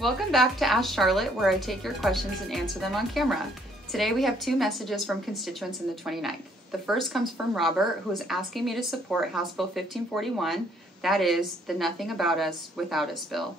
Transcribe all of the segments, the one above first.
Welcome back to Ask Sharlett, where I take your questions and answer them on camera. Today we have two messages from constituents in the 29th. The first comes from Robert, who is asking me to support House Bill 1541, that is, the Nothing About Us Without Us bill.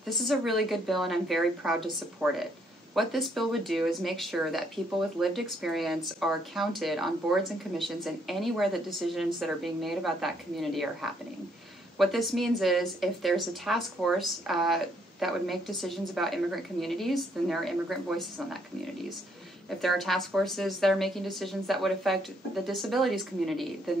This is a really good bill and I'm very proud to support it. What this bill would do is make sure that people with lived experience are counted on boards and commissions and anywhere that decisions that are being made about that community are happening. What this means is if there's a task force uh, that would make decisions about immigrant communities, then there are immigrant voices on that communities. If there are task forces that are making decisions that would affect the disabilities community, then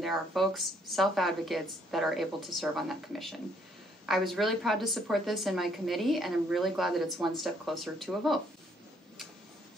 there are folks, self advocates, that are able to serve on that commission. I was really proud to support this in my committee, and I'm really glad that it's one step closer to a vote.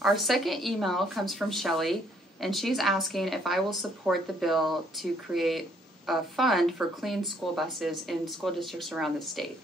Our second email comes from Shelly, and she's asking if I will support the bill to create a fund for clean school buses in school districts around the state.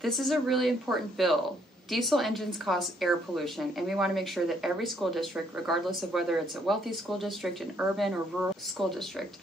This is a really important bill. Diesel engines cause air pollution, and we want to make sure that every school district, regardless of whether it's a wealthy school district, an urban or rural school district,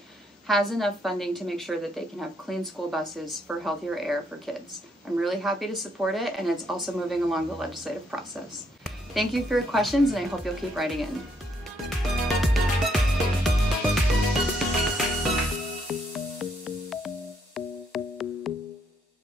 has enough funding to make sure that they can have clean school buses for healthier air for kids. I'm really happy to support it, and it's also moving along the legislative process. Thank you for your questions, and I hope you'll keep writing in.